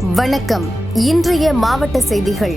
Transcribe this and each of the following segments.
வணக்கம் இன்றைய மாவட்ட செய்திகள்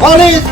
போலீஸ்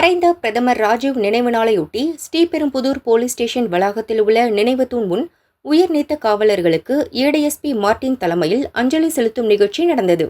மறைந்த பிரதமர் ராஜீவ் நினைவு நாளையொட்டி ஸ்ரீபெரும்புதூர் போலீஸ் ஸ்டேஷன் வளாகத்தில் உள்ள நினைவு தூண் முன் உயர்நீத்த காவலர்களுக்கு ஏடிஎஸ்பி மார்ட்டின் தலைமையில் அஞ்சலி செலுத்தும் நிகழ்ச்சி நடந்தது.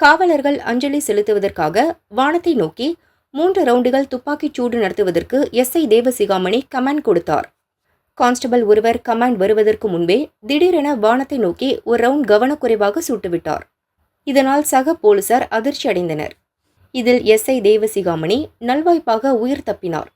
காவலர்கள் அஞ்சலி செலுத்துவதற்காக வானத்தை நோக்கி மூன்று ரவுண்டுகள் துப்பாக்கிச் சூடு நடத்துவதற்கு எஸ்ஐ தேவசிகாமணி கமாண்ட் கொடுத்தார். கான்ஸ்டபிள் ஒருவர் கமாண்ட் வருவதற்கு முன்பே திடீரென வானத்தை நோக்கி ஒரு ரவுண்ட் கவனக்குறைவாக சுட்டுவிட்டார். இதனால் சக போலீசார் அதிர்ச்சி அடைந்தனர் இதில் எஸ்ஐ தேவசிகாமணி நல்வாய்ப்பாக உயிர் தப்பினார்.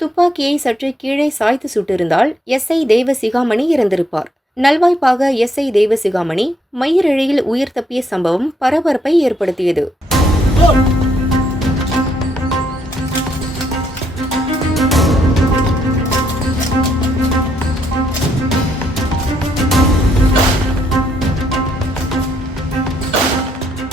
துப்பாக்கியை சற்று கீழே சாய்த்து சுட்டிருந்தால் எஸ்ஐ தேவசிகாமணி இறந்திருப்பார். நல்வாய்ப்பாக எஸ்ஐ தேவசிகாமணி மயிரிழையில் உயிர் தப்பிய சம்பவம் பரபரப்பை ஏற்படுத்தியது.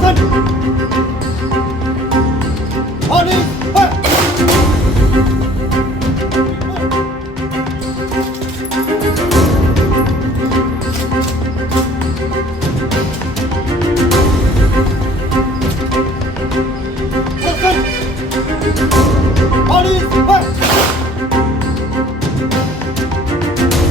Police Order!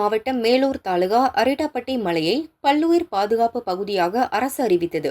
மாவட்டம் மேலூர் தாலுகா அரிட்டாப்பட்டி மலையை பல்லுயிர் பாதுகாப்பு பகுதியாக அரசு அறிவித்தது.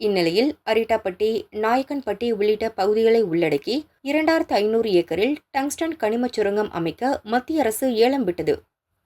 இந்நிலையில் அரிட்டாப்பட்டி நாயக்கன்பட்டி உள்ளிட்ட பகுதிகளை உள்ளடக்கி இரண்டாயிரத்து ஐநூறு ஏக்கரில் டங்ஸ்டன் கனிமச் சுரங்கம் அமைக்க மத்திய அரசு ஏலம் விட்டது.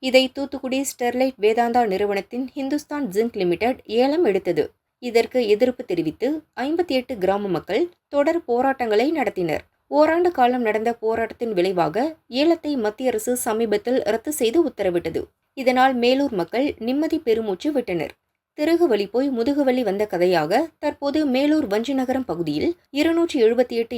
இதை தூத்துக்குடி ஸ்டெர்லைட் வேதாந்தா நிறுவனத்தின் ஹிந்துஸ்தான் ஜிங்க் லிமிடெட் ஏலம் எடுத்தது. இதற்கு எதிர்ப்பு தெரிவித்து ஐம்பத்தி எட்டு கிராம மக்கள் தொடர் போராட்டங்களை நடத்தினர். ஓராண்டு காலம் நடந்த போராட்டத்தின் விளைவாக ஏலத்தை மத்திய அரசு சமீபத்தில் ரத்து செய்து உத்தரவிட்டது. இதனால் மேலூர் மக்கள் நிம்மதி பெருமூச்சு விட்டனர். திருகு வழி போய் முதுகு வலி வந்த கதையாக தற்போது மேலூர் வஞ்சிநகரம் பகுதியில் இருநூற்றி எழுபத்தி எட்டு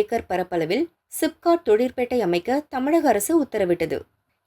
ஏக்கர் பரப்பளவில் சிப்காட் தொழிற்பேட்டை அமைக்க தமிழக அரசு உத்தரவிட்டது.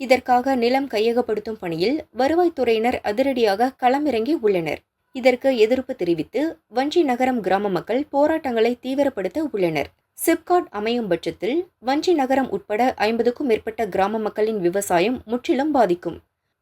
இதற்காக நிலம் கையகப்படுத்தும் பணியில் வருவாய்த்துறையினர் அதிரடியாக களமிறங்கி உள்ளனர். இதற்கு எதிர்ப்பு தெரிவித்து வஞ்சி நகரம் கிராம மக்கள் போராட்டங்களை தீவிரப்படுத்த உள்ளனர். சிப்காட் அமையும் பட்சத்தில் வஞ்சி நகரம் உட்பட ஐம்பதுக்கும் மேற்பட்ட கிராம மக்களின் விவசாயம் முற்றிலும் பாதிக்கும்.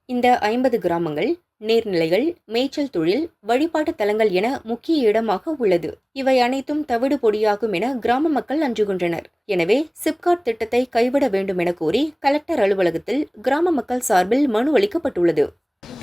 இந்த ஐம்பது கிராமங்கள் நீர்நிலைகள் மேய்ச்சல் தொழில் வழிபாட்டு தலங்கள் என முக்கிய இடமாக உள்ளது. இவை அனைத்தும் தவிடு பொடியாகும் என கிராம மக்கள் அஞ்சுகின்றனர். எனவே சிப்காட் திட்டத்தை கைவிட வேண்டும் என கோரி கலெக்டர் அலுவலகத்தில் கிராம மக்கள் சார்பில் மனு அளிக்கப்பட்டுள்ளது.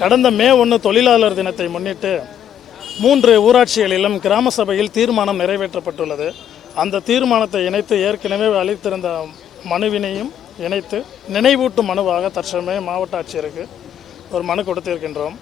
கடந்த மே ஒன்று தொழிலாளர் தினத்தை முன்னிட்டு மூன்று ஊராட்சிகளிலும் கிராம சபையில் தீர்மானம் நிறைவேற்றப்பட்டுள்ளது. அந்த தீர்மானத்தை இணைத்து ஏற்கனவே அளித்திருந்த மனுவினையும் இணைத்து நினைவூட்டும் மனுவாக தற்சமயம் மாவட்ட ஆட்சியருக்கு ஒரு மனு கொடுத்திருக்கின்றோம்.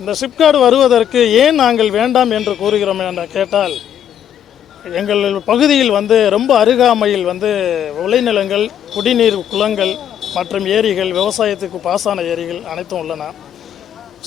இந்த சிப்கார்டு வருவதற்கு ஏன் நாங்கள் வேண்டாம் என்று கூறுகிறோம் என கேட்டால் எங்கள் பகுதியில் வந்து ரொம்ப அருகாமையில் வந்து விளைநிலங்கள் குடிநீர் குளங்கள் மற்றும் ஏரிகள் விவசாயத்துக்கு பாசான ஏரிகள் அனைத்தும் உள்ளன.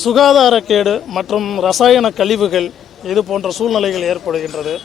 சுகாதாரக்கேடு மற்றும் ரசாயன கழிவுகள் இது போன்ற சூழ்நிலைகள் ஏற்படுகின்றது.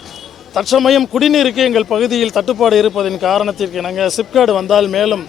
தற்சமயம் குடிநீருக்கு எங்கள் பகுதியில் தட்டுப்பாடு இருப்பதின் காரணத்திற்கு நாங்கள் சிப்காடு வந்தால் மேலும்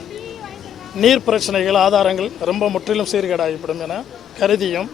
நீர் பிரச்சனைகள் ஆதாரங்கள் ரொம்ப முற்றிலும் சீர்கேடாகிவிடும் என கருதியும்.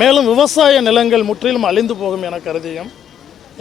மேலும் விவசாய நிலங்கள் முற்றிலும் அழிந்து போகும் என கருதியும்.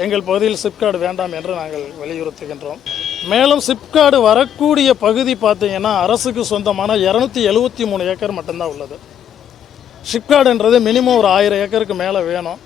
எங்கள் பகுதியில் சிப்காடு வேண்டாம் என்று நாங்கள் வலியுறுத்துகின்றோம். மேலும் சிப்காடு வரக்கூடிய பகுதி பார்த்திங்கன்னா அரசுக்கு சொந்தமான இரநூத்தி எழுபத்தி மூணு ஏக்கர் மட்டும்தான் உள்ளது. சிப்காடுன்றது மினிமம் ஒரு ஆயிரம் ஏக்கருக்கு மேலே வேணும்.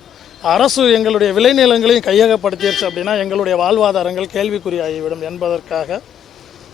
அரசு எங்களுடைய விளைநிலங்களையும் கையகப்படுத்திடுச்சு அப்படின்னா எங்களுடைய வாழ்வாதாரங்கள் கேள்விக்குறியாகிவிடும் என்பதற்காக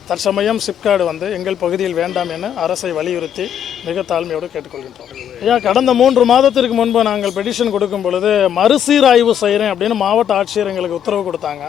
தற்சமயம் சிப்காடு வந்து எங்கள் பகுதியில் வேண்டாம் என அரசை வலியுறுத்தி மிக தாழ்மையோடு கேட்டுக்கொள்கின்றோம். ஐயா கடந்த மூன்று மாதத்திற்கு முன்பு நாங்கள் பெட்டிஷன் கொடுக்கும் பொழுது மறுசீராய்வு செய்கிறேன் அப்படின்னு மாவட்ட ஆட்சியர் எங்களுக்கு உத்தரவு கொடுத்தாங்க.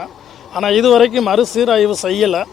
ஆனால் இதுவரைக்கும் மறுசீராய்வு செய்யலை.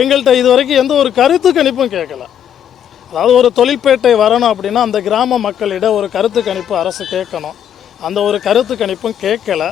எங்கள்கிட்ட இதுவரைக்கும் எந்த ஒரு கருத்து கணிப்பும் கேட்கல. அதாவது ஒரு தொழிற்பேட்டை வரணும் அப்படின்னா அந்த கிராம மக்களிடம் ஒரு கருத்து கணிப்பு அரசு கேட்கணும். அந்த ஒரு கருத்து கணிப்பும் கேட்கலை.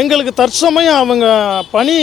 எங்களுக்கு தற்சமயம் அவங்க பணி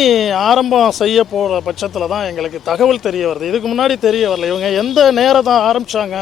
ஆரம்பம் செய்ய போகிற பட்சத்தில் தான் எங்களுக்கு தகவல் தெரிய வருது. இதுக்கு முன்னாடி தெரிய வரல. இவங்க எந்த நேரம் தான் ஆரம்பித்தாங்க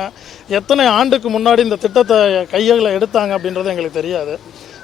எத்தனை ஆண்டுக்கு முன்னாடி இந்த திட்டத்தை கையில் எடுத்தாங்க அப்படின்றது எங்களுக்கு தெரியாது.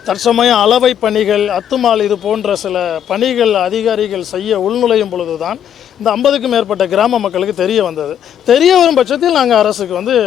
தற்சமயம் அளவை பணிகள் அத்துமால் இது போன்ற சில பணிகள் அதிகாரிகள் செய்ய உள்நுழையும் பொழுது தான் இந்த ஐம்பதுக்கும் மேற்பட்ட கிராம மக்களுக்கு தெரிய வந்தது. தெரிய வரும் பட்சத்தில் நாங்கள் அரசுக்கு வந்து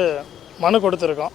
மனு கொடுத்துருக்கோம்.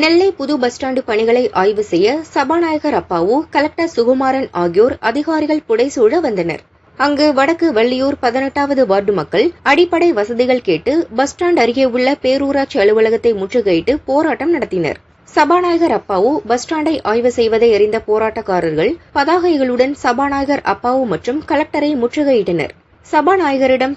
நெல்லை புது பஸ் ஸ்டாண்டு பணிகளை ஆய்வு செய்ய சபாநாயகர் அப்பாவு கலெக்டர் சுகுமாரன் ஆகியோர் அதிகாரிகள் புடைசூழ வந்தனர். அங்கு வடக்கு வள்ளியூர் பதினெட்டாவது வார்டு மக்கள் அடிப்படை வசதிகள் கேட்டு பஸ் ஸ்டாண்ட் அருகே உள்ள பேரூராட்சி அலுவலகத்தை முற்றுகையிட்டு போராட்டம் நடத்தினர். சபாநாயகர் அப்பாவு பஸ் ஸ்டாண்டை ஆய்வு செய்வதை அறிந்த போராட்டக்காரர்கள் பதாகைகளுடன் சபாநாயகர் அப்பாவு மற்றும் கலெக்டரை முற்றுகையிட்டனர். சபாநாயகரிடம்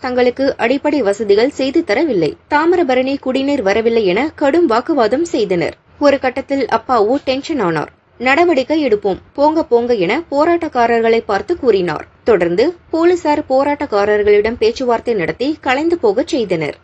தங்களுக்கு அடிப்படை வசதிகள் செய்து தரவில்லை. தாமிரபரணி குடிநீர் வரவில்லை என கடும் வாக்குவாதம் செய்தனர். ஒரு கட்டத்தில் அப்பாவு டென்ஷன் ஆனார். நடவடிக்கை எடுப்போம் போங்க போங்க என போராட்டக்காரர்களை பார்த்து கூறினார். தொடர்ந்து போலீசார் போராட்டக்காரர்களிடம் பேச்சுவார்த்தை நடத்தி கலைந்து போகச் செய்தனர்.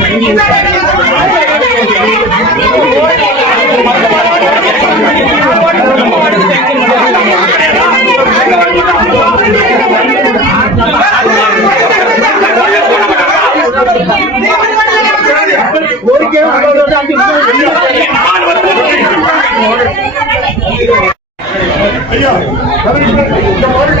ஐயா இந்த வருஷம்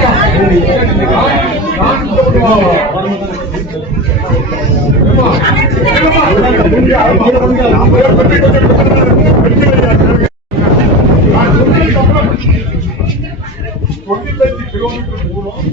கிலோமீட்டர் தூரம்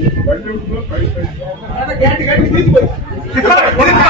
கேட்டு கேட்டு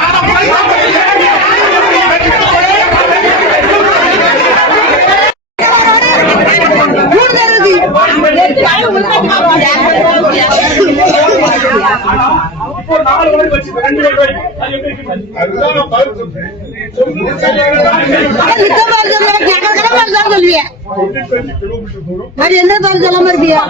அது என்ன பால் சொல்லாம இருப்பியா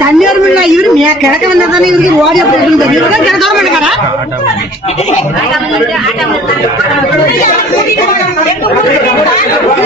தண்ணீர் இவரு கிழக்க வந்தா தானே இவருக்கு ஓடி அப்படி தெரியும் கிழக்காம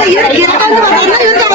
இவரு கிழக்காம இவருக்கு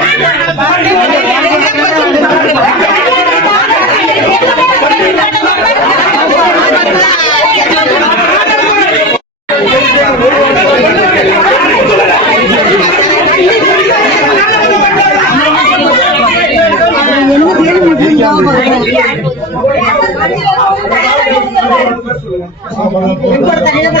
ఇంకోటి తయారు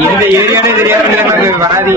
இந்த ஏரியானே தெரியாது வராது